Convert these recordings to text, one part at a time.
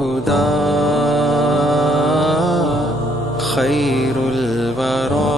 الہدا خیر الورا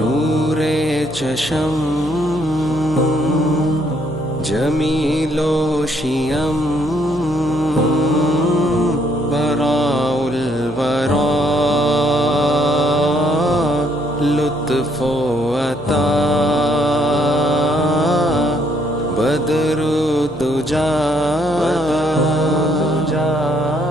نور چشم جمیل و شیم براء الورا لطف و عطا بدر دجا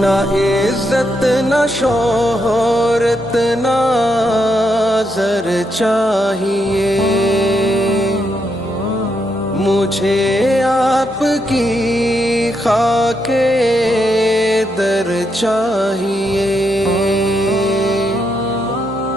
نہ عزت نہ شہرت نہ زر چاہیے مجھے آپ کی خاک در چاہیے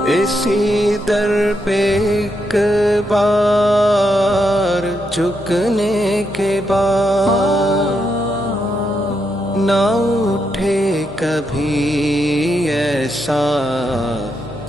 اسی در پہ ایک بار جھکنے کے بعد نہ اٹھے کبھی ایسا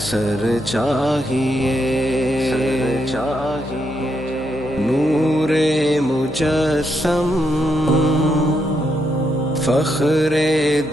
سر چاہیے چاہیے نور مجسم فخر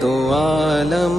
دو عالم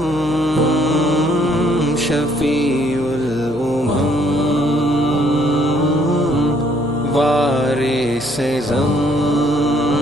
شفیع الامم وارث زمزم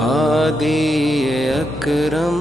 ہادی اکرم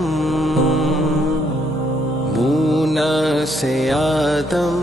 بونا سے آدم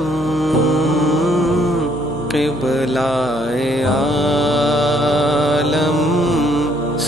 قبلہ عالم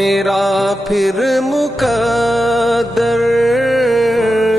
میرا پھر مقدر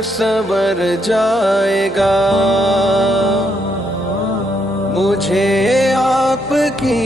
سبر جائے گا۔ مجھے آپ کی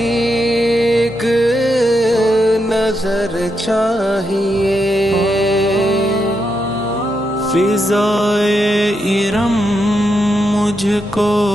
ایک نظر چاہیے۔ فضائے ارم مجھ کو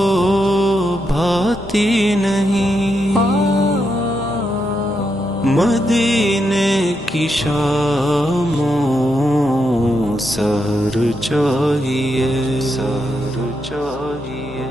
بھاتی نہیں۔ مدینے کی شام سہر چاہیے۔ سہر چاہیے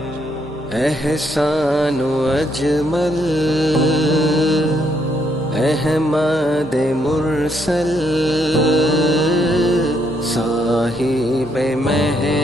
احسان و اجمل، احمد مرسل، صاحب محشر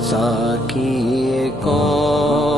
ساکی کوثر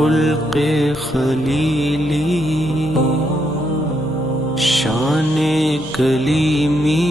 خلق خلیلی شان کلیمی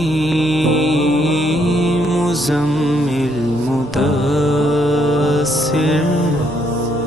مزمل مدثر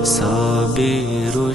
صابر و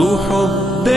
تو حب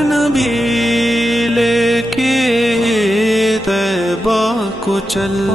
نبی لے کے طیبہ کو چل۔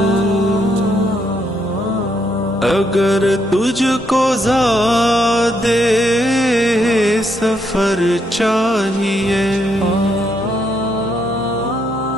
اگر تجھ کو زیادہ سفر چاہیے۔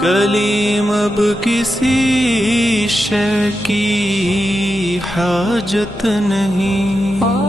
کلیم اب کسی شے کی حاجت نہیں۔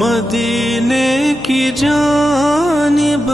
مدینے کی جانب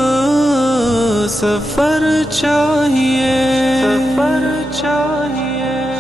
سفر چاہیے۔ سفر چاہیے۔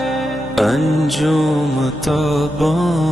انجم تاباں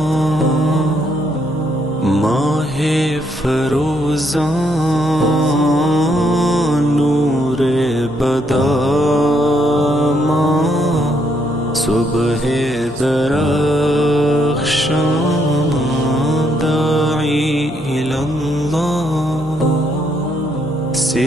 ماہ فروزان نور بداما صبح درخشان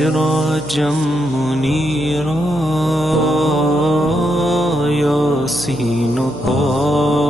سراجا منیرا یاسین طاسی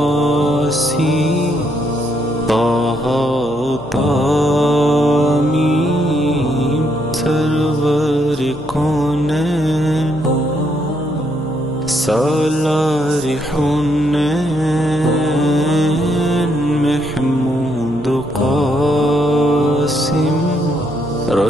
طه طامیم سرور کونین سالار حنین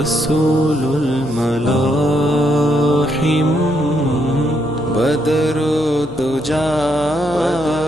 رسول الملاحم بدر دجا